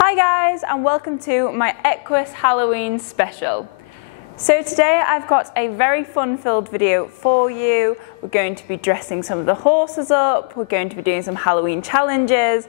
Hi guys and welcome to my Equus Halloween special. So today I've got a very fun filled video for you. We're going to be dressing some of the horses up, we're going to be doing some Halloween challenges,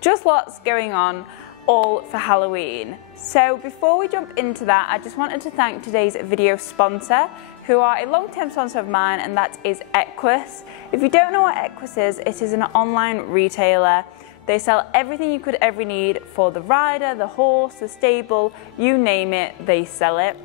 just lots going on all for Halloween. So before we jump into that, I just wanted to thank today's video sponsor, who are a long-term sponsor of mine, and that is Equus. If you don't know what Equus is, it is an online retailer they sell everything you could ever need for the rider, the horse, the stable, you name it, they sell it.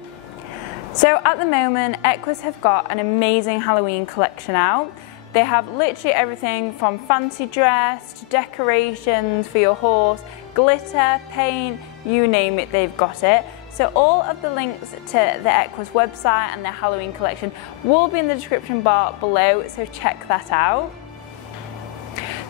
So at the moment, Equus have got an amazing Halloween collection out. They have literally everything from fancy dress to decorations for your horse, glitter, paint, you name it, they've got it. So all of the links to the Equus website and their Halloween collection will be in the description bar below, so check that out.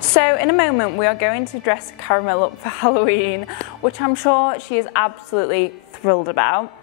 So in a moment we are going to dress Caramel up for Halloween, which I'm sure she is absolutely thrilled about.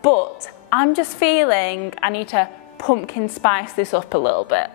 But I'm just feeling I need to pumpkin spice this up a little bit.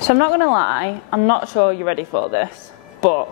So I'm not gonna lie, I'm not sure you're ready for this, but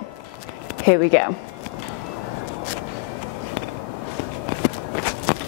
here we go.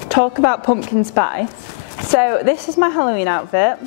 Talk about pumpkin spice. So this is my Halloween outfit.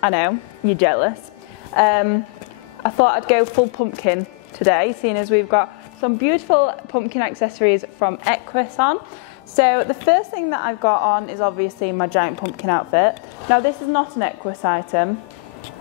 I know, you're jealous. Um, I thought I'd go full pumpkin today, seeing as we've got some beautiful pumpkin accessories from Equus on. So the first thing that I've got on is obviously my giant pumpkin outfit. Now this is not an Equus item,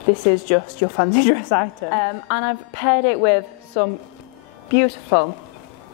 this is just your fancy dress item. Um, and I've paired it with some beautiful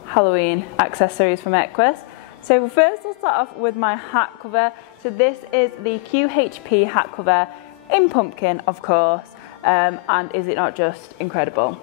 Halloween accessories from Equus. So first I'll start off with my hat cover. So this is the QHP hat cover in pumpkin, of course. Um, and is it not just incredible?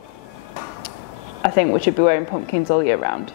I think we should be wearing pumpkins all year round.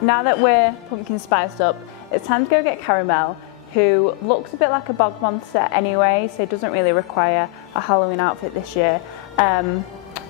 Now that we're pumpkin spiced up, it's time to go get Caramel, who looks a bit like a bog monster anyway, so doesn't really require a Halloween outfit this year. Um,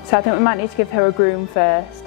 so I think we might need to give her a groom first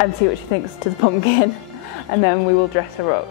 and see what she thinks to the pumpkin, and then we will dress her up.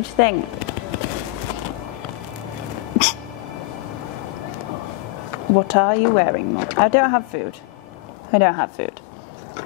What you think? what are you wearing? I don't have food. I don't have food.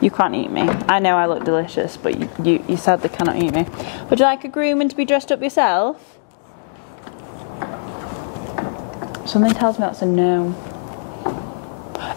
You can't eat me. I know I look delicious, but you, you, you sadly cannot eat me. Would you like a groom to be dressed up yourself? Something tells me that's a no.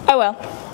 Oh well.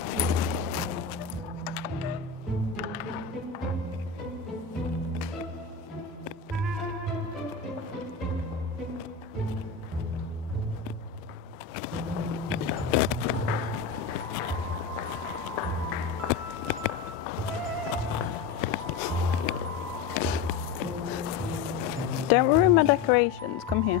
Don't ruin my decorations. Come here.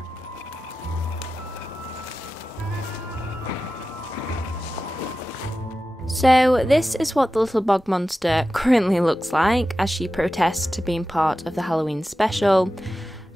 So, this is what the little bog monster currently looks like as she protests to being part of the Halloween special.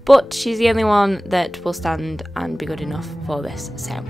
But she's the only one that will stand and be good enough for this, so.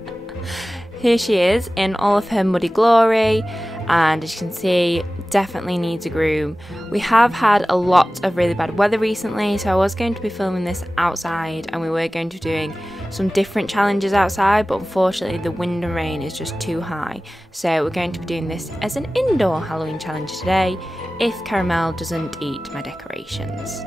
Here she is in all of her muddy glory, and as you can see, definitely needs a groom. We have had a lot of really bad weather recently, so I was going to be filming this outside and we were going to be doing some different challenges outside, but unfortunately the wind and rain is just too high. So we're going to be doing this as an indoor Halloween challenge today if Caramel doesn't eat my decorations.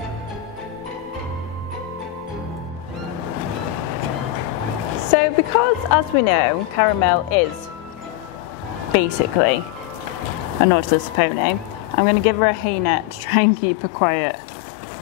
So because as we know, Caramel is basically a Nautilus pony. I'm going to give her a hay net to try and keep her quiet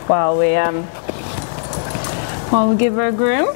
while we um while we give her a groom.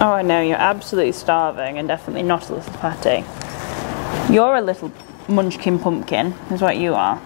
Oh, I know you're absolutely starving and definitely not a little patty. You're a little munchkin pumpkin, is what you are.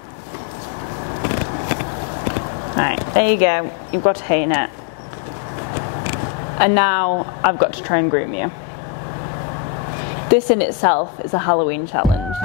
Right, there you go. You've got a hay net. And now I've got to try and groom you. This in itself is a Halloween challenge.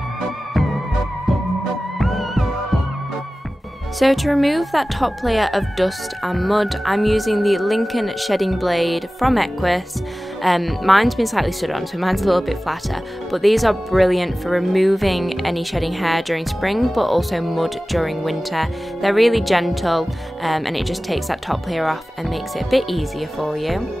So to remove that top layer of dust and mud, I'm using the Lincoln Shedding Blade from Equus. Um, mine's been slightly stood on, so mine's a little bit flatter, but these are brilliant for removing any shedding hair during spring, but also mud during winter. They're really gentle, um, and it just takes that top layer off and makes it a bit easier for you.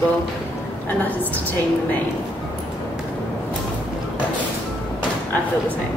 Impossible, and that is to tame the mane. I feel the same.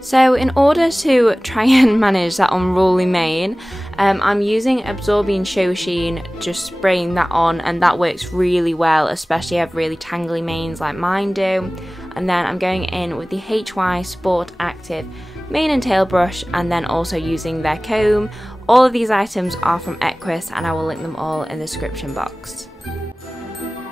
So in order to try and manage that unruly mane, um, I'm using Absorbine Show Sheen, just spraying that on and that works really well, especially if really tangly manes like mine do. And then I'm going in with the HY Sport Active mane and tail brush and then also using their comb all of these items are from Equus and I will link them all in the description box.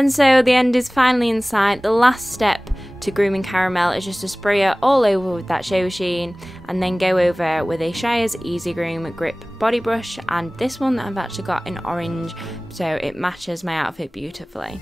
And so the end is finally in sight. The last step to grooming caramel is just to spray it all over with that show sheen and then go over with a Shires Ezi-Groom Grip body brush and this one that I've actually got in orange so it matches my outfit beautifully.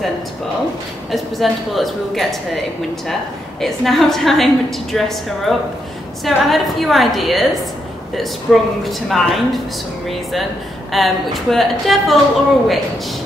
Presentable, as presentable as we'll get her in winter, it's now time to dress her up. So I had a few ideas that sprung to mind for some reason, um, which were a devil or a witch.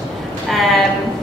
Um,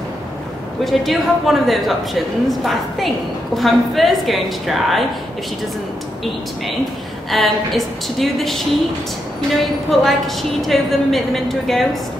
which I do have one of those options, but I think what I'm first going to try, if she doesn't eat me, um, is to do the sheet. You know, you put like a sheet over them and make them into a ghost.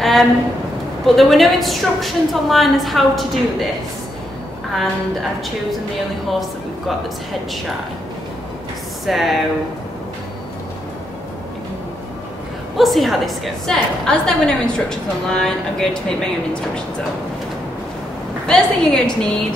Um, but there were no instructions online as how to do this. And I've chosen the only horse that we've got that's head shy. So, we'll see how this goes. So, as there were no instructions online, I'm going to make my own instructions up. First thing you're going to need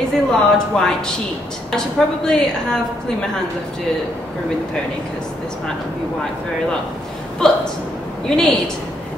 is a large white sheet. I should probably have cleaned my hands after grooming the pony because this might not be white very long. But you need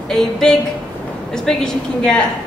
a big as big as you can get,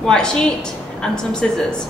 white sheet and some scissors.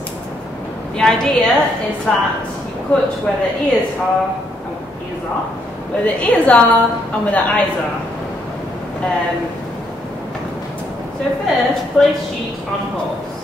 The idea is that you cut where the ears are, oh, ears are, where the ears are and where the eyes are. Um, so first, place sheet on horse.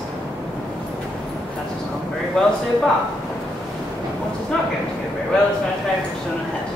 That has gone very well so far. What is not going to go very well is when I try to push it on her head.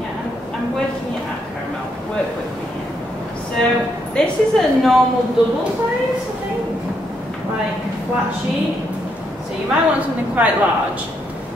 Yeah, I'm, I'm working it out, Caramel. Work with me here. So this is a normal double size, I think, like flat sheet. So you might want something quite large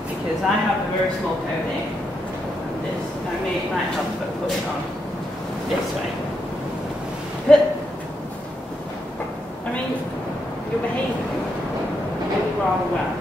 because I have a very small pony. And this I may might help but put it on this way. I mean, you're behaving really rather well.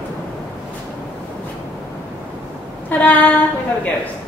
Ta-da! We have a ghost.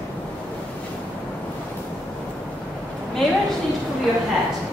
Maybe I just need to cover your head.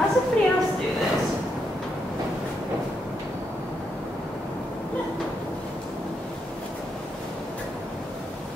How's everybody else do this?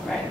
Right.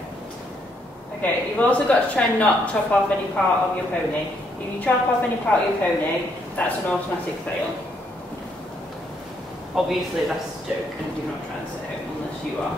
Okay, you've also got to try and not chop off any part of your pony. If you chop off any part of your pony, that's an automatic fail. Obviously that's a joke and do not try and sit home unless you are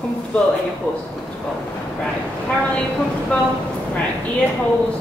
comfortable and your horse is comfortable. Right, Carol, are comfortable? Right, ear holes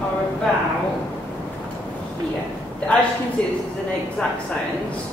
are about here. As you can see, this is an exact science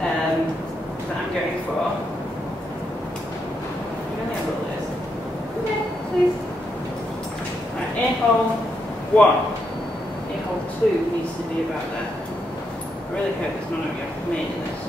um, that I'm going for. You only have a Okay, please. Right, hole one. Ear hole two needs to be about that. I really hope it's not of you have made in this.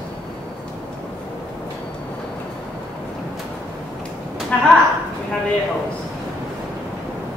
Haha! We have ear holes.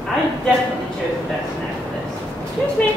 I definitely chose the best net for this. Excuse me.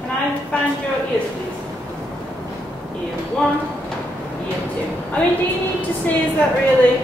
Can I find your ears, please? Ear one, ear two. I mean, do you need to see, is that really?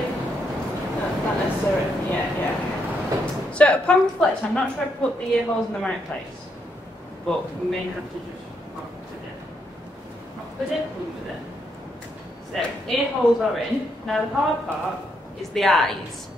No, not necessary. Yeah, yeah. So upon reflection, I'm not sure I put the ear holes in the right place. But we may have to just with it. Rock with it, it. So, ear holes are in. Now the hard part is the eyes.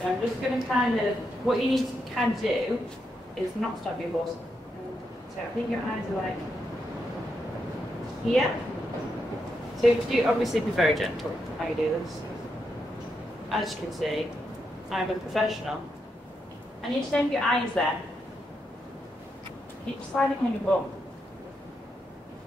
So I'm just going to kind of, what you need to do is not stop your horse. So I think your eyes are like here. So do obviously be very gentle how you do this. As you can see, I'm a professional. Need to take your eyes there. Keep sliding on your bum.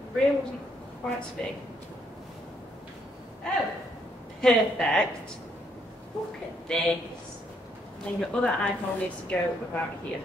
The rear wasn't quite so big. Oh, perfect. Look at this. And then your other eyeball needs to go about here.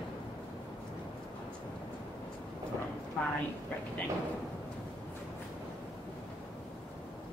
From my reckoning.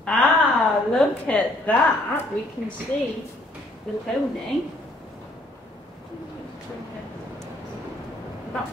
Ah, look at that. We can see the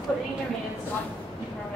pony. Not putting your hands on your.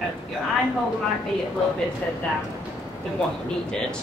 Uh, your eye hole might be a little bit further down than what you needed.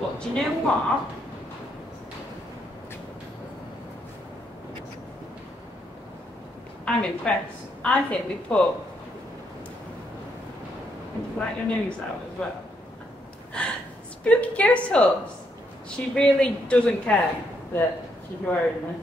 But do you know what? I'm impressed. I think we put like your nose out as well. Spooky ghost hooves. She really doesn't care that wearing.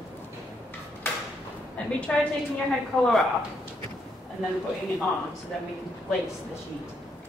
Let me try taking your head collar off and then putting it on so that we can place the sheet.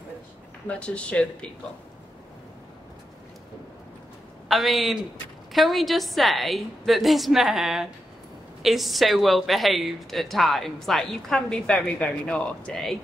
Which let's just show the people. I mean, can we just say that this mare is so well behaved at times? Like, you can be very, very naughty.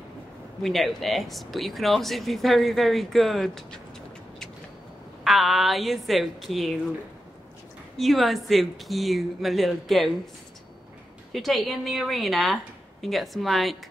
We know this, but you can also be very, very good. Ah, you're so cute. You are so cute, my little ghost. Should take you in the arena and get some like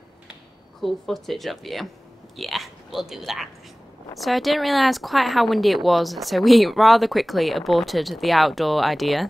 cool footage of you? Yeah, we'll do that. So I didn't realise quite how windy it was, so we rather quickly aborted the outdoor idea.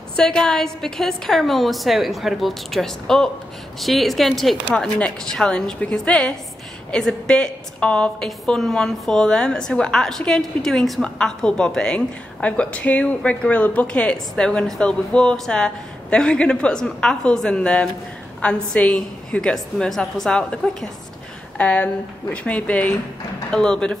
So guys, because Caramel was so incredible to dress up, she is going to take part in the next challenge because this is a bit of a fun one for them. So we're actually going to be doing some apple bobbing. I've got two Red Gorilla buckets that we're going to fill with water. Then we're going to put some apples in them and see who gets the most apples out the quickest, um, which may be a little bit of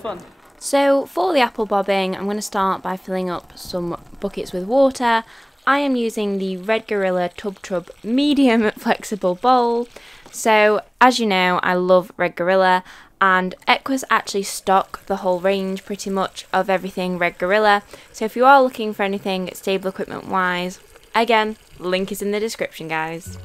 fun. So for the apple bobbing, I'm going to start by filling up some buckets with water. I am using the Red Gorilla Tub Trug Medium Flexible Bowl. So as you know, I love Red Gorilla and Equus actually stock the whole range pretty much of everything Red Gorilla. So if you are looking for anything stable equipment wise, again, link is in the description guys.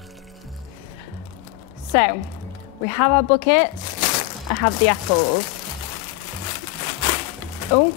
So we have our buckets, I have the apples. Oh,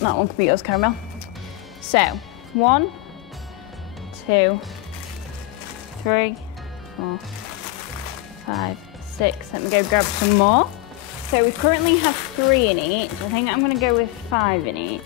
that one could be yours, Caramel. So, one, two, three, four, five, six. Let me go grab some more. So we currently have three in each. I think I'm gonna go with five in each.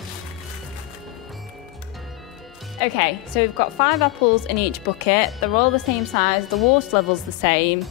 Okay, so we've got five apples in each bucket. They're all the same size. The water level's the same.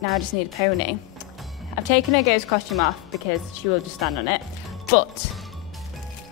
Now I just need a pony. I've taken her ghost costume off because she will just stand on it. But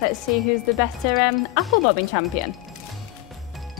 let's see who's the better um, apple bobbing champion.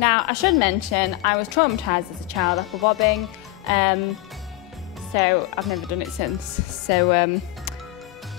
Now, I should mention I was traumatised as a child after bobbing, um, so I've never done it since. So, um,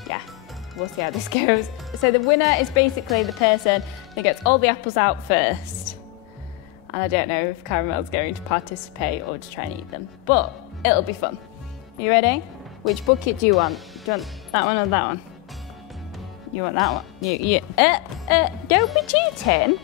yeah, we'll see how this goes. So, the winner is basically the person that gets all the apples out first. And I don't know if Caramel's going to participate or to try and eat them, but it'll be fun. You ready? Which bucket do you want? Do you want that one or that one? You want that one? You, you, uh, uh, don't be cheating.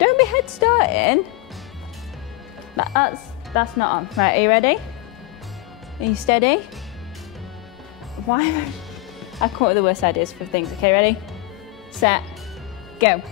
Don't be head starting. That, that's, that's not on. Right, are you ready? Are you steady? Why am I... I come up with the worst ideas for things. Okay, ready? Set. Go.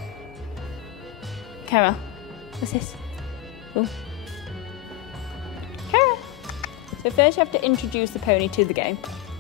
Carol. What's this? Ooh. Carol. So first you have to introduce the pony to the game.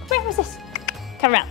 Where was this? Carol.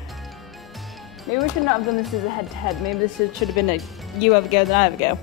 Maybe we should not have done this as a head-to-head. Maybe this should have been a you have a go, then I have a go.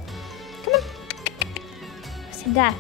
There?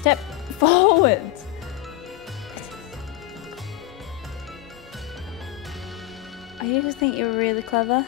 Step forward. You just think you're really clever?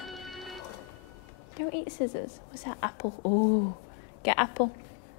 Don't eat scissors. What's that? Apple. Oh, get apple.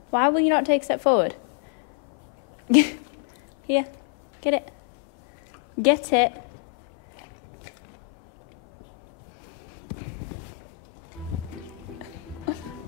Why will you not take a step forward? Here, get it. Get it.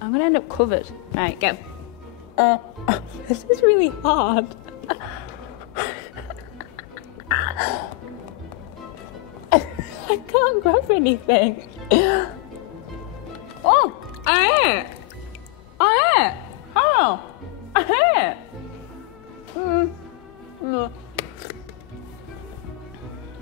I'm gonna end up covered. Right, go. Uh, this is really hard. I can't grab anything. Oh, I ate. I ate. Oh, I ate. Mm. Mm.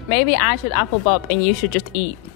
Maybe I should apple bob and you should just eat.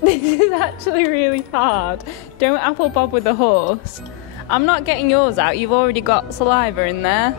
This is actually really hard. Don't apple bob with the horse. I'm not getting yours out. You've already got saliva in there.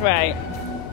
Right.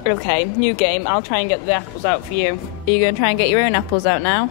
Okay, new game. I'll try and get the apples out for you. Are you going to try and get your own apples out now?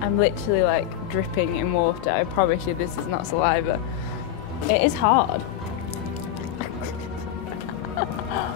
I'm literally like dripping in water. I promise you this is not saliva. It is hard.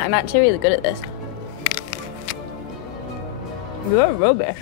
I'm actually really good at this. You're rubbish.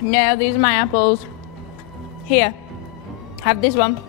No, these are my apples. Here, have this one.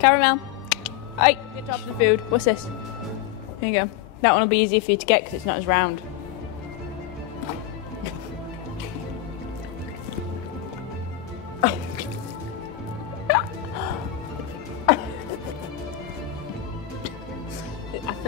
Caramel. Hey, get top of the food. What's this? Here you go. That one will be easier for you to get because it's not as round.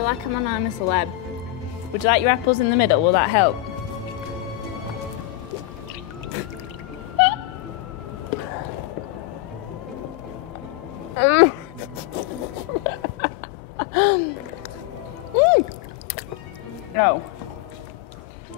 Feel like I'm an I'm a celeb. Would you like your apples in the middle? Will that help? Mm. No.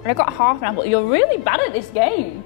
I got half an apple. You're really bad at this game.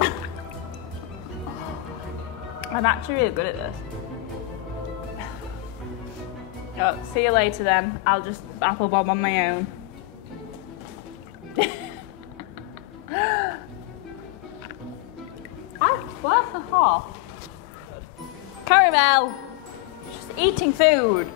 I'm actually really good at this. Oh, see you later then. I'll just apple bob on my own. ah, worth a half. Caramel! Just eating food.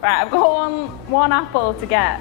Right, I've got one one apple to get.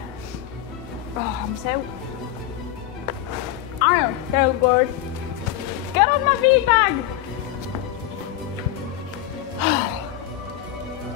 Oh, I'm so I am so good. Get on my feed bag!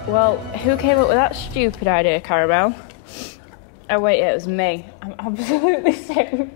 well, who came up with that stupid idea, Caramel? Oh wait, it was me. I'm absolutely so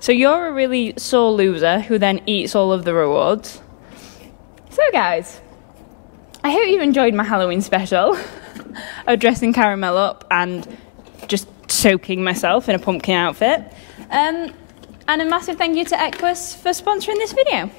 So you're a really sore loser who then eats all of the rewards. So guys, I hope you enjoyed my Halloween special of dressing Caramel up and just soaking myself in a pumpkin outfit. Um, and a massive thank you to Equus for sponsoring this video.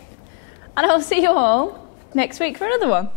And I'll see you all next week for another one.